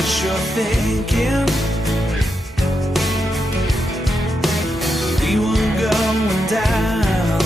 you're thinking. We were going down.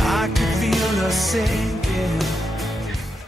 I could feel sinking.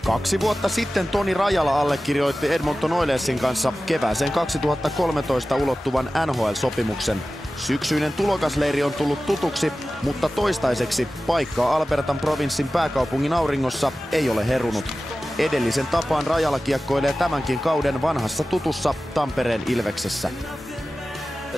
Kaksi vuotta sitten Toni Rajala allekirjoitti Edmonton Oilersin kanssa kevääseen 2013 ulottuvan NHL-sopimuksen. Syksyinen tulokasleiri on tullut tutuksi, mutta toistaiseksi paikkaa Albertan provinssin pääkaupungin auringossa ei ole herunut. Edellisen tapaan Rajala kiekkoilee tämänkin kauden vanhassa tutussa Tampereen Ilveksessä.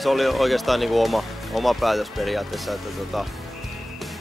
Se oli oikeastaan niin kuin oma, oma päätös periaatteessa, että tota,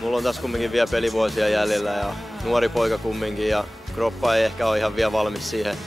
mulla on tässä kumminkin vielä pelivuosia jäljellä ja nuori poika kumminkin ja kroppa ei ehkä ole ihan vielä valmis siihen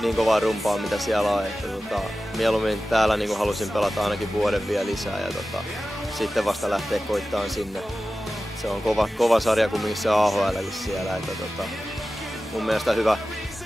niin kovaa rumpaan mitä siellä on. Että tota, mieluummin täällä niin kuin halusin pelata ainakin vuoden vielä lisää ja tota, sitten vasta lähteä koittamaan sinne. Se on kova, kova sarja kumminkin se AHLkin siellä. Että tota, mun mielestä hyvä,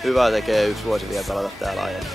hyvä tekee yksi vuosi vielä pelata täällä aiemmin.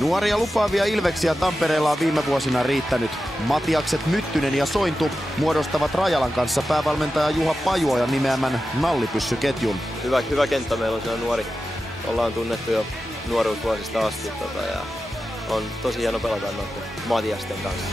Nuoria lupaavia Ilveksiä Tampereella on viime vuosina riittänyt. Matiakset Myttynen ja Sointu muodostavat Rajalan kanssa päävalmentaja Juha Pajuoja nimeämän nallipyssyketjun. Hyvä, hyvä kenttä meillä on siellä nuori. Ollaan tunnettu jo nuoruusvuosista asti tota, ja on tosi hieno pelata noiden Matiasten kanssa.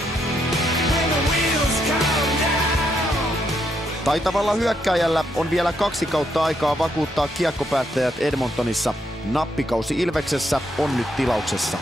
Taitavalla hyökkääjällä on vielä kaksi kautta aikaa vakuuttaa kiekkopäättäjät Edmontonissa. Nappikausi Ilveksessä on nyt tilauksessa.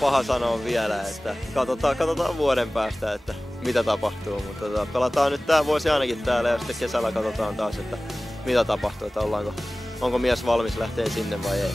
Paha sanoa vielä, että katsotaan, katsotaan vuoden päästä, että mitä tapahtuu. Mutta tota, pelataan nyt tämä vuosi ainakin täällä ja sitten kesällä katsotaan taas, että mitä tapahtuu, että ollaanko, onko mies valmis lähteä sinne vai ei.